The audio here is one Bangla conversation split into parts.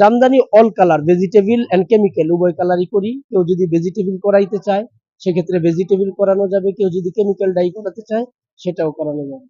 Jamdani all colour vegetable and chemical উভয় কালারই করি। কেউ যদি ভেজিটেবল করাইতে চায়, সেক্ষেত্রে ভেজিটেবল করানো যাবে। কেউ যদি কেমিক্যাল ডাই করাতে চায়, সেটাও করানো যাবে।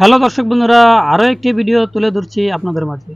হ্যালো দর্শক বন্ধুরা, আরও একটি ভিডিও তুলে ধরছি আপনাদের মাঝে।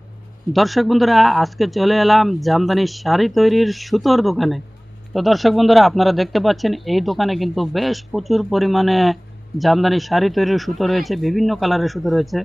দর্শক বন্ধুরা, আজকে চলে এলাম জামদানি শাড়ি তৈরির সুতোর দোকানে। তো দর্শক বন্ধুরা, আপনারা দেখতে পাচ্ছেন, এই দোকানে কিন্তু বেশ প্রচুর পরিমাণে জামদানি শাড়ি তৈরির সুতো রয়েছে, বিভিন্ন কালারের সুতো রয়েছে।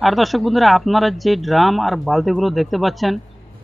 আর দর্শক বন্ধুরা আপনারা যে ড্রাম আর বালতিগুলো দেখতে পাচ্ছেন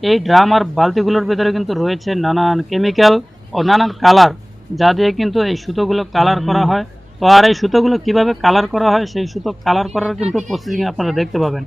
এই ড্রাম আর বালতিগুলোর ভেতরে কিন্তু রয়েছে নানান কেমিক্যাল ও নানান কালার যা দিয়ে কিন্তু এই সুতোগুলো কালার করা হয়। তো আর এই সুতোগুলো কীভাবে কালার করা হয় সেই সুতো কালার করার কিন্তু প্রসেসিং আপনারা দেখতে পাবেন।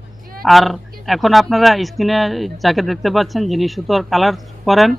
আর এখন আপনারা স্ক্রিনে যাকে দেখতে পাচ্ছেন যিনি সুতোর কালার করেন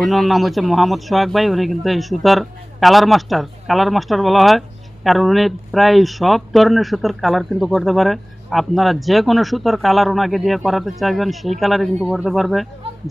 ওনার নাম হচ্ছে মোহাম্মদ সোহাগ ভাই। উনি কিন্তু এই সুতোর কালার মাস্টার। কালার মাস্টার বলা হয়। কারণ উনি প্রায় সব ধরনের সুতোর কালার কিন্তু করতে পারে। আপনারা যে কোনো সুতোর কালার ওনাকে দিয়ে করাতে চাইবেন, সেই কালারে কিন্তু করতে পারবে।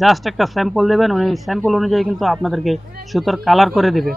জাস্ট একটা স্যাম্পল দেবেন, উনি স্যাম্পল অনুযায়ী কিন্তু আপনাদেরকে সুতোর কালার করে দেবে।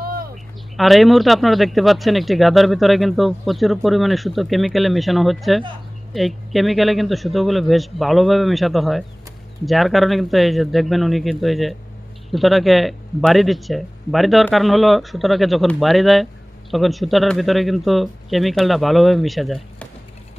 আর এই মুহূর্তে আপনারা দেখতে পাচ্ছেন একটি গাদার ভিতরে কিন্তু প্রচুর পরিমাণে সুতো কেমিক্যালে মেশানো হচ্ছে। এই কেমিক্যালে কিন্তু সুতোগুলো বেশ ভালোভাবে মেশাতে হয়। যার কারণে কিন্তু এই যে দেখবেন উনি কিন্তু এই যে সুতোটাকে বাড়ি দিচ্ছে। বাড়ি দেওয়ার কারণ হলো সুতোটাকে যখন বাড়ি দেয়, তখন সুতোটার ভিতরে কিন্তু কেমিক্যালটা ভালোভাবে মিশে যায়।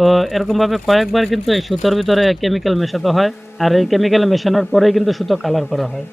তো এরকমভাবে কয়েকবার কিন্তু এই সুতোর ভিতরে কেমিক্যাল মেশাতে হয় আর এই কেমিক্যাল মেশানোর পরেই কিন্তু সুতো কালার করা হয়।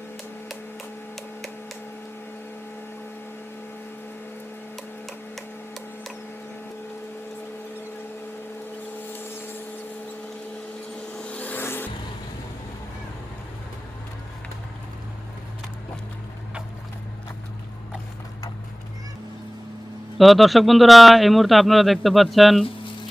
তো দর্শক বন্ধুরা, এই মুহূর্তে আপনারা দেখতে পাচ্ছেন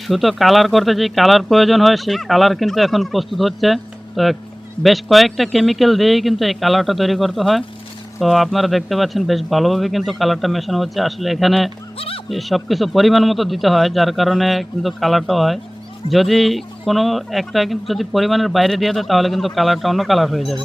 সুতো কালার করতে যে কালার প্রয়োজন হয়, সেই কালার কিন্তু এখন প্রস্তুত হচ্ছে। তো বেশ কয়েকটা কেমিক্যাল দিয়েই কিন্তু এই কালারটা তৈরি করতে হয়। তো আপনারা দেখতে পাচ্ছেন বেশ ভালোভাবে কিন্তু কালারটা মেশানো হচ্ছে। আসলে এখানে সব কিছু পরিমাণ মতো দিতে হয়, যার কারণে কিন্তু কালারটা হয়। যদি কোনো একটা কিন্তু যদি পরিমাণের বাইরে দিয়ে দেয়, তাহলে কিন্তু কালারটা অন্য কালার হয়ে যাবে।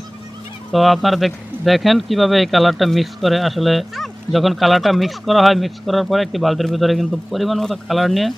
তো আপনারা দেখ- দেখেন কীভাবে এই কালারটা মিক্স করে। আসলে যখন কালারটা মিক্স করা হয় মিক্স করার পরে একটি বালতির ভিতরে কিন্তু পরিমাণ মতো কালার নিয়ে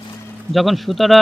যখন সুতাটা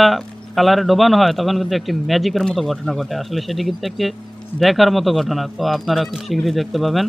কালারে ডোবানো হয়, তখন কিন্তু একটি ম্যাজিকের মতো ঘটনা ঘটে। আসলে সেটি কিন্তু একটি দেখার মতো ঘটনা। তো আপনারা খুব শীঘ্রই দেখতে পাবেন।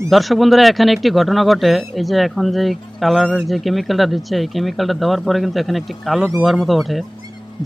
দর্শক বন্ধুরা, এখানে একটি ঘটনা ঘটে। এই যে এখন যে কালারের যে কেমিক্যালটা দিচ্ছে, এই কেমিক্যালটা দেওয়ার পরে কিন্তু এখানে একটি কালো ধোয়ার মতো ওঠে।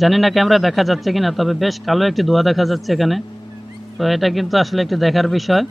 জানি না ক্যামেরা দেখা যাচ্ছে কিনা, তবে বেশ কালো একটি ধোয়া দেখা যাচ্ছে এখানে। তো এটা কিন্তু আসলে একটি দেখার বিষয়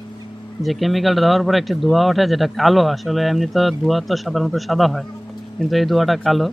যে কেমিক্যালটা দেওয়ার পরে একটি ধোয়া ওঠে যেটা কালো। আসলে এমনি তো ধোয়া তো সাধারণত সাদা হয়, কিন্তু এই ধোয়াটা কালো।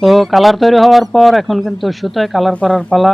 তো কালার তৈরি হওয়ার পর এখন কিন্তু সুতোয় কালার করার পালা।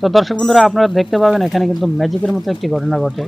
তো দর্শক বন্ধুরা, আপনারা দেখতে পাবেন এখানে কিন্তু ম্যাজিকের মতো একটি ঘটনা ঘটে।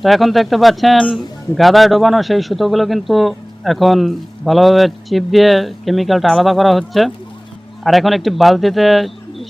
তো এখন দেখতে পাচ্ছেন, গাদায় ডোবানো সেই সুতোগুলো কিন্তু এখন ভালোভাবে চিপ দিয়ে কেমিক্যালটা আলাদা করা হচ্ছে। আর এখন একটি বালতিতে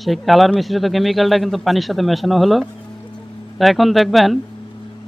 সেই কালার মিশ্রিত কেমিক্যালটা কিন্তু পানির সাথে মেশানো হলো। তো এখন দেখবেন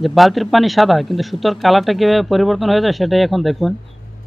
যে বালতির পানি সাদা, কিন্তু সুতোর কালারটা কীভাবে পরিবর্তন হয়ে যায় সেটাই এখন দেখুন।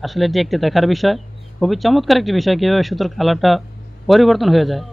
আসলে এটি একটি দেখার বিষয়। খুবই চমৎকার একটি বিষয়, কীভাবে সুতোর কালারটা পরিবর্তন হয়ে যায়।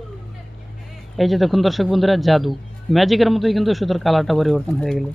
এই যে দেখুন দর্শক বন্ধুরা, জাদু। ম্যাজিকের মতোই কিন্তু সুতোর কালারটা পরিবর্তন হয়ে গেল।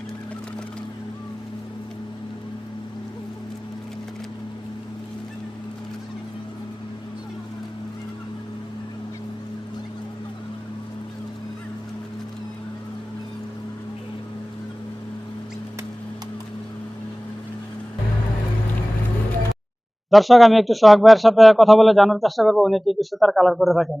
দর্শক আমি একটু সোহাগ ভাইয়ের সাথে কথা বলে জানার চেষ্টা করব। উনি কি কি সুতার কালার করে থাকেন?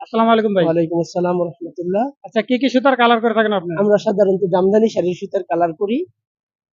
আসসালামু আলাইকুম ভাই। ওয়ালাইকুম আসসালাম রহমতুল্লাহ। আচ্ছা কি কি সুতার কালার করে থাকেন আপনি? আমরা সাধারণত জামদানি শাড়ির সুতার কালার করি।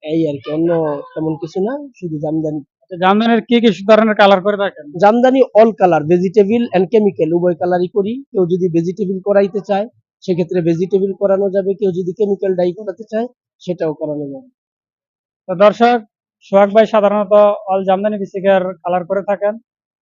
এই আর কি অন্য তেমন কিছু না শুধু জামদানি। আচ্ছা, জামদানির কি কি ধরনের কালার করে থাকেন? Jamdani all colour vegetable and chemical উভয় কালারই করি। কেউ যদি ভেজিটেবল করাইতে চায় সেক্ষেত্রে ভেজিটেবল করানো যাবে। কেউ যদি কেমিক্যাল ডাই করাতে চায় সেটাও করানো যাবে। তো দর্শক সোহাগ ভাই সাধারণত অল জামদানি বিসিকের কালার করে থাকেন।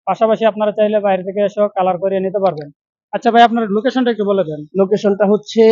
পাশাপাশি আপনারা চাইলে বাইরে থেকে এসেও কালার করিয়ে নিতে পারবেন। আচ্ছা ভাই, আপনার লোকেশনটা একটু বলে দেন। লোকেশনটা হচ্ছে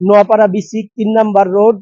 নোয়াপাড়া বিসিক তিন নাম্বার রোড।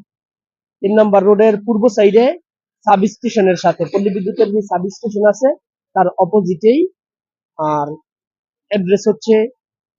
তিন নাম্বার রোডের পূর্ব সাইডে সাব স্টেশনের সাথে, পল্লী বিদ্যুতের যে সাব স্টেশন আছে, তার অপোজিটেই আর অ্যাড্রেস হচ্ছে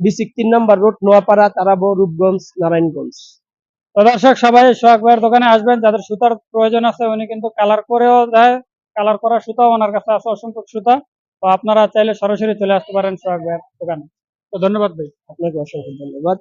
বিসিক তিন নাম্বার রোড, নোয়াপাড়া, তারাবো, রূপগঞ্জ, নারায়ণগঞ্জ। তো দর্শক, সবাই সোহাগ দোকানে আসবেন, যাদের সুতার প্রয়োজন আছে উনি কিন্তু কালার করেও দেয় কালার করা সুতা, ওনার কাছে আছে অসংখ্য সুতা। তো আপনারা চাইলে সরাসরি চলে আসতে পারেন সোহাগ দোকানে। তো ধন্যবাদ ভাই, আপনাকে অসংখ্য ধন্যবাদ।